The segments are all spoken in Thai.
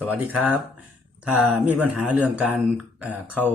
สวัสดีครับ ถ้ามีปัญหาเรื่องการเเข้า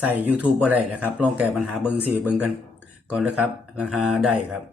ใส่ YouTube บ่ได้นะครับลองแก้ปัญหาเบิงสิเบิงกันก่อนนะครับปัญหาได้ครับ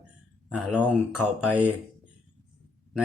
อลองเข้าไปใน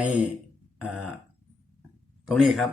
ตรงนี้ครับ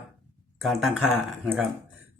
การตั้งค่านะครับ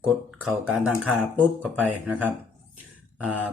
กดเข้าการตั้งค่าปุ๊บเข้าไปนะครับ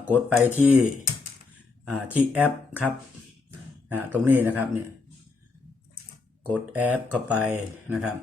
กดไปที่ที่แอปครับตรงนี้นะครับเนี่ย กดแอปเข้าไปนะครับ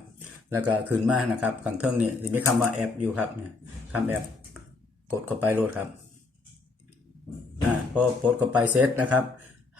แล้วก็ขึ้นมานะครับข้างเทิงเนี่ยจะมีคำว่าแอปอยู่ครับเนี่ยคำแอปกดเข้าไปโหลดครับอ่าพอกดเข้าไปเซตนะครับ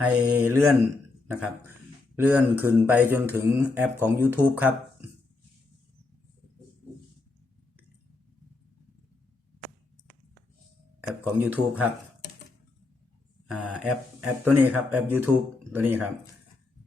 ให้เลื่อนนะครับ เลื่อนขึ้นไปจนถึงแอปของ YouTube ครับแอปของ YouTube ครับอ่าแอปแอปตัวนี้ครับแอป YouTube ตัวนี้ครับ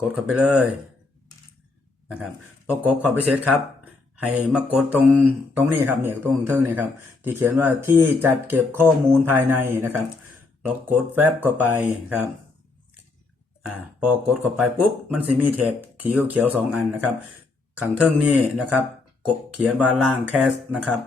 กดเข้าไปเลย นะครับพอกดเข้าไปเสร็จครับให้มากดตรงตรงนี้ครับเนี่ยตรงเทิงนี่ครับที่เขียนว่าที่จัดเก็บข้อมูลภายในนะครับเรากดแฟบเข้าไปครับอ่าพอกดเข้าไปปุ๊บมันจะมีแถบสีเขียวสองอันนะครับขังเทิงนี่นะครับกดเขียนว่าล่างแคสนะครับ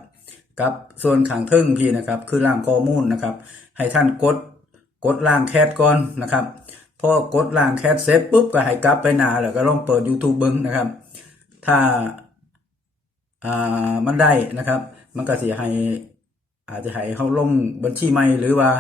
กับส่วนขังเทิงพี่นะครับคือล่างข้อมูลนะครับ ให้ท่านกดกดล่างแคสก่อนนะครับ พอกดล่างแคสเสร็จปุ๊บก็ให้กลับไปหน้าแล้วก็ลองเปิด YouTube เบิ้งนะครับ ถ้าอ่ามันได้นะครับ มันก็สิให้อาจจะให้เขาลงบัญชีใหม่หรือว่า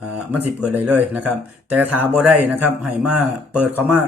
อ่ามันสิเปิดได้เลยนะครับ แต่ถาบ่ได้นะครับให้มาเปิดเขามา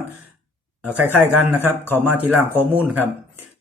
เอ่อคล้ายๆกันนะครับ เขามาที่ล่างข้อมูลครับ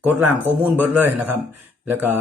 กดล่างข้อมูลเบิดเลยนะครับ แล้วก็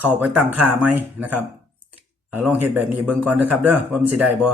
เข้าไปตั้งค่าใหมนะครับลองเฮ็ดแบบนี้เบิ่งก่อนนะครับเด้อว่ามันสิได้บ่